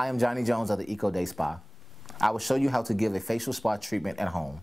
I am Johnnie Jones of the Eco Day Spa. I will show you how to give a facial spa treatment at home.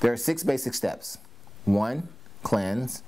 There are six basic steps. One, cleanse.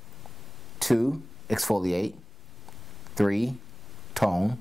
Two, exfoliate. Three, tone.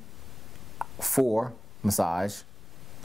Four, massage.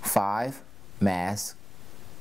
Five, mask.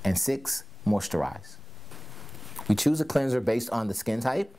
And six, moisturize. We choose a cleanser based on the skin type.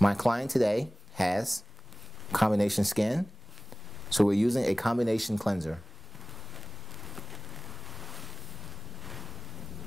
My client today has combination skin, so we're using a combination cleanser.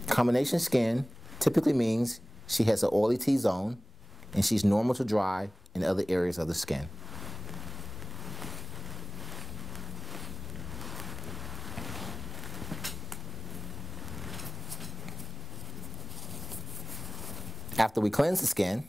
Combination skin typically means she has an oily T-zone and she's normal to dry in other areas of the skin. After we cleanse the skin,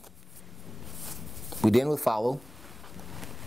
we then will follow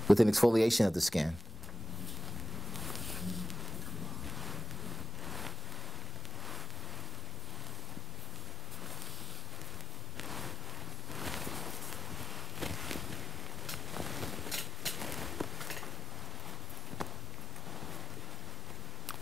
with an exfoliation of the skin.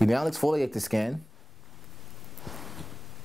We now exfoliate the skin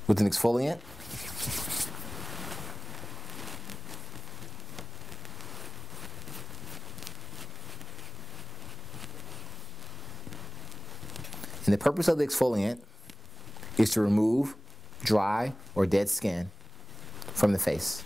with an exfoliant. And the purpose of the exfoliant is to remove dry or dead skin from the face.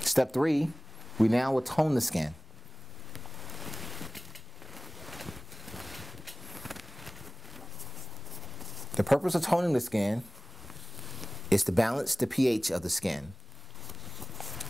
Step three, we now will tone the skin. The purpose of toning the skin is to balance the pH of the skin.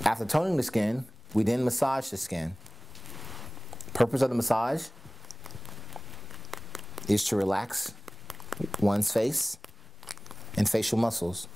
After toning the skin, we then massage the skin. Purpose of the massage is to relax one's face and facial muscles.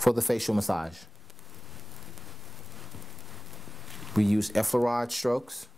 For the facial massage, we use effleurage strokes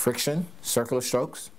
friction, circular strokes,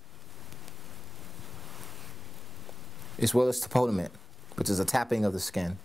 as well as tapotement, which is a tapping of the skin.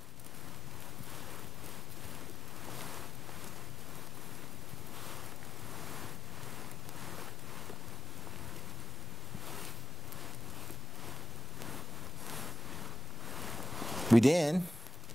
We then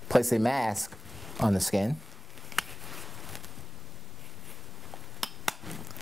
place a mask on the skin.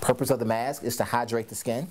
Purpose of the mask is to hydrate the skin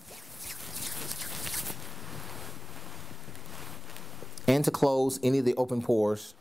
and to close any of the open pores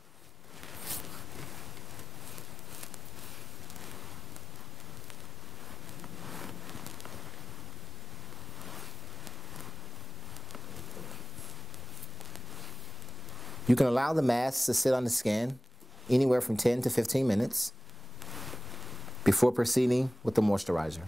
You can allow the mask to sit on the skin anywhere from 10 to 15 minutes before proceeding with the moisturizer.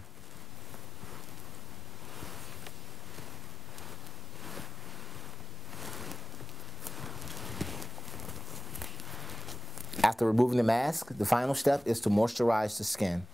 After removing the mask, the final step is to moisturize the skin.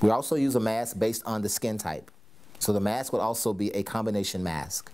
We also use a mask based on the skin type. So the mask would also be a combination mask.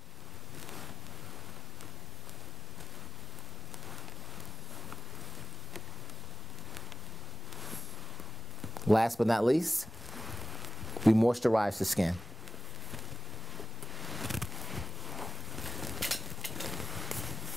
Last but not least, we moisturize the skin.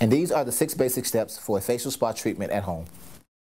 And these are the six basic steps for a facial spa treatment at home.